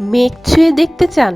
মেঘ ছুঁয়ে দেখতে চান,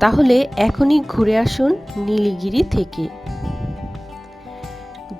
তাহলে এখনই ঘুরে আসুন নীলগিরি থেকে।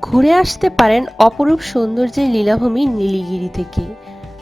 ঘুরে আসতে পারেন অপরূপ সৌন্দর্যের লীলাভূমি নীলগিরি থেকে।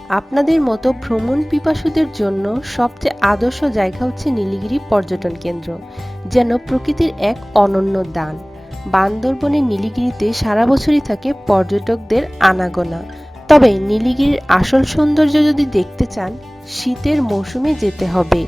আপনাদের মতো ভ্রমণ পিপাসুদের জন্য সবচেয়ে আদর্শ জায়গা হচ্ছে নীলগিরি পর্যটন কেন্দ্র, যেন প্রকৃতির এক অনন্য দান। বান্দরবনের নীলগিরিতে সারা বছরই থাকে পর্যটকদের আনাগোনা। তবে নীলগিরির আসল সৌন্দর্য যদি দেখতে চান শীতের মৌসুমে যেতে হবে।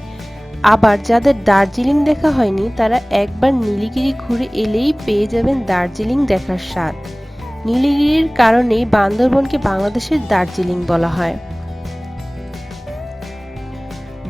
আবার যাদের দার্জিলিং দেখা হয়নি, তারা একবার নীলগিরি ঘুরে এলেই পেয়ে যাবেন দার্জিলিং দেখার স্বাদ। নীলগিরির কারণেই বান্দরবনকে বাংলাদেশের দার্জিলিং বলা হয়।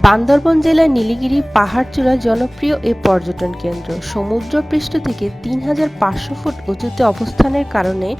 বান্দরবন জেলার নীলগিরি পাহাড়চূড়া জনপ্রিয় এ পর্যটন কেন্দ্র। সমুদ্রপৃষ্ঠ থেকে তিন হাজার পাঁচশো ফুট উঁচুতে অবস্থানের কারণে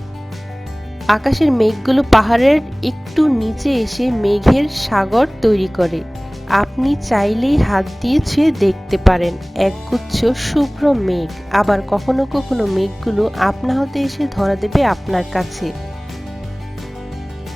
আকাশের মেঘগুলো পাহাড়ের একটু নিচে এসে মেঘের সাগর তৈরি করে। আপনি চাইলেই হাত দিয়ে ছুঁয়ে দেখতে পারেন একগুচ্ছ শুভ্র মেঘ। আবার কখনো কখনো মেঘগুলো আপনা হতে এসে ধরা দেবে আপনার কাছে।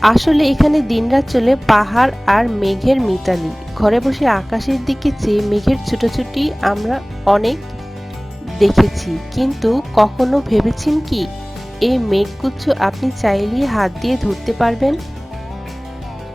আসলে এখানে দিনরাত চলে পাহাড় আর মেঘের মিতালি। ঘরে বসে আকাশের দিকে চেয়ে মেঘের ছুটোছুটি আমরা অনেক দেখেছি। কিন্তু কখনো ভেবেছেন কি? এই মেঘগুচ্ছ আপনি চাইলেই হাত দিয়ে ধরতে পারবেন।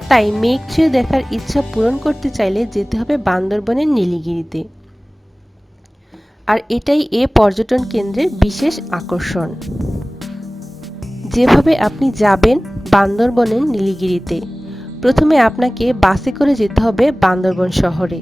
তাই মেঘ ছুঁয়ে দেখার ইচ্ছা পূরণ করতে চাইলে যেতে হবে বান্দরবনের নীলগিরিতে। আর এটাই এ পর্যটন কেন্দ্রের বিশেষ আকর্ষণ। যেভাবে আপনি যাবেন বান্দরবনের নীলগিরিতে, প্রথমে আপনাকে বাসে করে যেতে হবে বান্দরবন শহরে।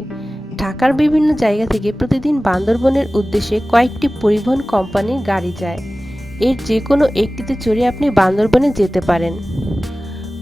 ঢাকার বিভিন্ন জায়গা থেকে প্রতিদিন বান্দরবনের উদ্দেশ্যে কয়েকটি পরিবহন কোম্পানির গাড়ি যায়। এর যে কোনো একটিতে চড়ে আপনি বান্দরবনে যেতে পারেন।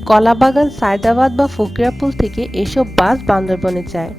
কলাবাগান, সায়দাবাদ বা ফকিরাপুল থেকে এসব বাস বান্দরবনে যায়।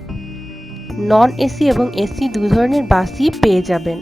নন এসি এবং এসি দু ধরনের বাসই পেয়ে যাবেন।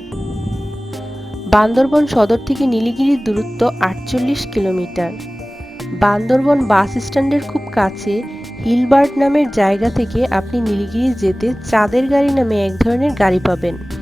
বান্দরবন সদর থেকে নীলগিরির দূরত্ব আটচল্লিশ কিলোমিটার। বান্দরবন বাস স্ট্যান্ডের খুব কাছে হিলবার্ট নামের জায়গা থেকে আপনি নীলগিরি যেতে চাঁদের গাড়ি নামে এক ধরনের গাড়ি পাবেন।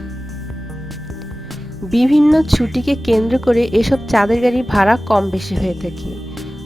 বিভিন্ন ছুটিকে কেন্দ্র করে এসব চাঁদের গাড়ি ভাড়া কম বেশি হয়ে থাকে।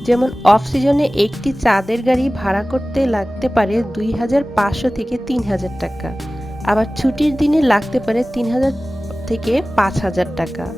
যেমন অফ সিজনে একটি চাঁদের গাড়ি ভাড়া করতে লাগতে পারে দুই হাজার পাঁচশো থেকে তিন হাজার টাকা। আবার ছুটির দিনে লাগতে পারে তিন হাজার থেকে পাঁচ হাজার টাকা।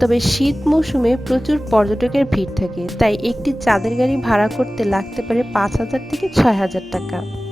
তবে শীত মৌসুমে প্রচুর পর্যটকের ভিড় থাকে, তাই একটি চাঁদের গাড়ি ভাড়া করতে লাগতে পারে পাঁচ হাজার থেকে ছয় হাজার টাকা।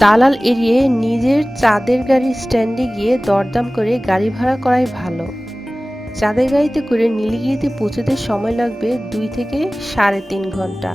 দালাল এড়িয়ে নিজের চাঁদের গাড়ি স্ট্যান্ডে গিয়ে দরদাম করে গাড়ি ভাড়া করাই ভালো। চাঁদের গাড়িতে করে নীলগিরিতে পৌঁছতে সময় লাগবে দুই থেকে সাড়ে তিন ঘণ্টা।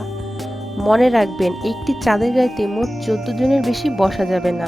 মনে রাখবেন, একটি চাঁদের গাড়িতে মোট চোদ্দ জনের বেশি বসা যাবে না।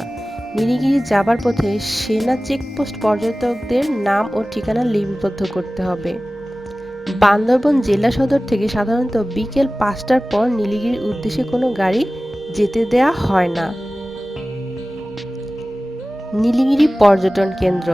নীলগিরি যাবার পথে সেনা চেকপোস্ট পর্যটকদের নাম ও ঠিকানা লিপিবদ্ধ করতে হবে। বান্দরবন জেলা সদর থেকে সাধারণত বিকেল পাঁচটার পর নীলগিরির উদ্দেশ্যে কোনো গাড়ি যেতে দেয়া হয় না। নীলগিরি পর্যটন কেন্দ্র।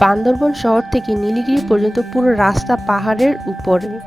বান্দরবন শহর থেকে নীলগিরি পর্যন্ত পুরো রাস্তা পাহাড়ের উপরে।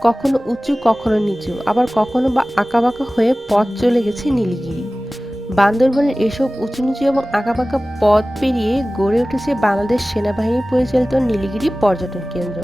কখনো উঁচু, কখনো নিচু, আবার কখনো বা আঁকাবাঁকা হয়ে পথ চলে গেছে নীলগিরি। বান্দরবনের এসব উঁচু নিচু এবং আঁকাবাঁকা পথ পেরিয়ে গড়ে উঠেছে বাংলাদেশ সেনাবাহিনী পরিচালিত নীলগিরি পর্যটন কেন্দ্র।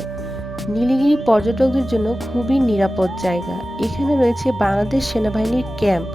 নীলগিরি পর্যটকদের জন্য খুবই নিরাপদ জায়গা। এখানে রয়েছে বাংলাদেশ সেনাবাহিনীর ক্যাম্প।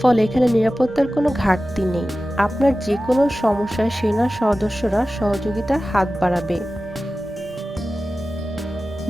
ফলে এখানে নিরাপত্তার কোনো ঘাটতি নেই। আপনার যে কোনো সমস্যায় সেনা সদস্যরা সহযোগিতার হাত বাড়াবে।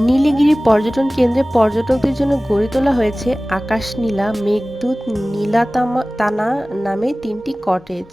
নীলগিরি পর্যটন কেন্দ্রে পর্যটকদের জন্য গড়ে তোলা হয়েছে আকাশ নীলা মেঘদূত, নীলাতামা, তানা নামে তিনটি কটেজ।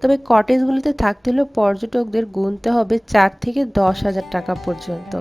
তবে কটেজগুলিতে থাকতে হলে পর্যটকদের গুনতে হবে চার থেকে দশ হাজার টাকা পর্যন্ত।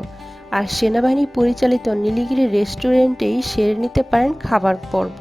আর সেনাবাহিনী পরিচালিত নীলগিরি রেস্টুরেন্টেই সেরে নিতে পারেন খাবার পর্ব।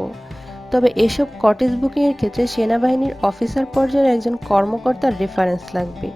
তবে এসব কটেজ বুকিংয়ের ক্ষেত্রে সেনাবাহিনীর অফিসার পর্যায়ের একজন কর্মকর্তার রেফারেন্স লাগবে।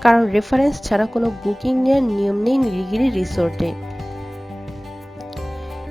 কারণ রেফারেন্স ছাড়া কোনো বুকিং নেওয়ার নিয়ম নেই নীলগিরি রিসোর্টে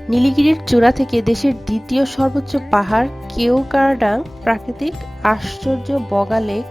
নীলগিরির চূড়া থেকে দেশের দ্বিতীয় সর্বোচ্চ পাহাড় কেওকারডাং প্রাকৃতিক আশ্চর্য বগা লেক,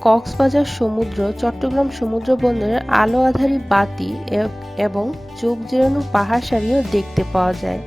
কক্সবাজার সমুদ্র, চট্টগ্রাম সমুদ্র বন্দরের আলো আধারী বাতি এবং চোখ জেরানো পাহাড় সারিও দেখতে পাওয়া যায়।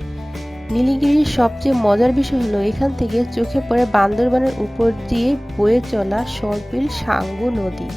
নীলগিরির সবচেয়ে মজার বিষয় হলো, এখান থেকে চোখে পড়ে বান্দরবানের উপর দিয়ে বয়ে চলা সরপিল সাঙ্গু নদী।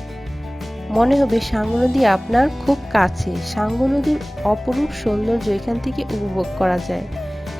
মনে হবে সাঙ্গু নদী আপনার খুব কাছে। সাঙ্গু নদীর অপরূপ সৌন্দর্য এখান থেকে উপভোগ করা যায়।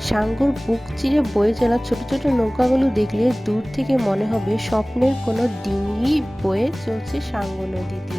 সাঙ্গুর বুক চিরে বয়ে চলা ছোট ছোট নৌকাগুলো দেখলে দূর থেকে মনে হবে স্বপ্নের কোনো ডিঙ্গি বয়ে চলছে সাঙ্গু নদী দিয়ে